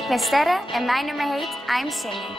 Ik ben Sterre en mijn nummer heet I'm Singing.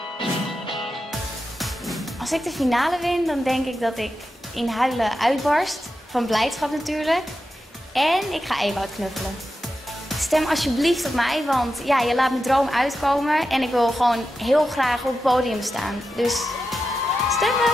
Als ik de finale win, dan denk ik dat ik in huilen uitbarst. Van blijdschap natuurlijk. En ik ga Ewout knuffelen. Stem alsjeblieft op mij, want ja, je laat mijn droom uitkomen. En ik wil gewoon heel graag op het podium staan. Dus stemmen!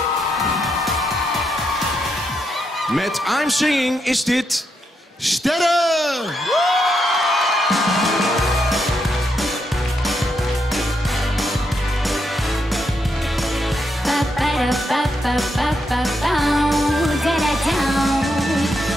Met I'm Singing is dit... Sterren!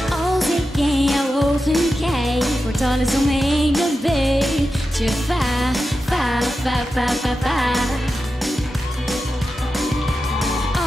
Als ik in jouw ogen kijk, wordt alles om me heen een beetje va, va, va, va, va, va.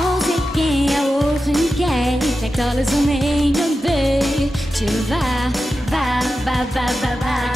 Als ik in jouw ogen kijk, lijkt alles om me heen een beetje va, va, va, va, va, va.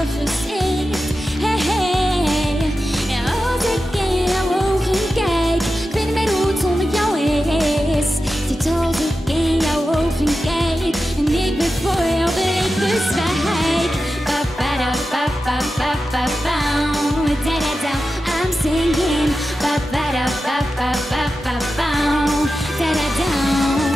En als ik in jouw ogen kijk, ik weet hoe het zonder jou is. Dit als ik in jouw ogen kijk, en ik ben voor jou, ben ik bezwijk.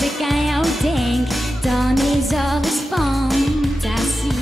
Als ik aan jou denk, dan is alles fantasie.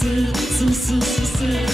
Zie, zie, zie, zie, zie.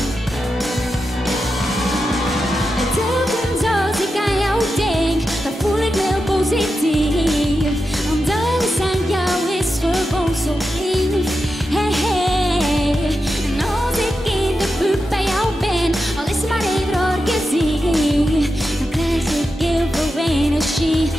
En telkens als ik aan jou denk, dan voel ik me heel positief. Want alles aan jou is gewoon zo lief. Hey, hey. En als ik in de buurt bij jou ben, al is het maar even orkezie, dan krijg ik heel veel energie.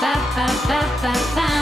ba ba ba ba ba.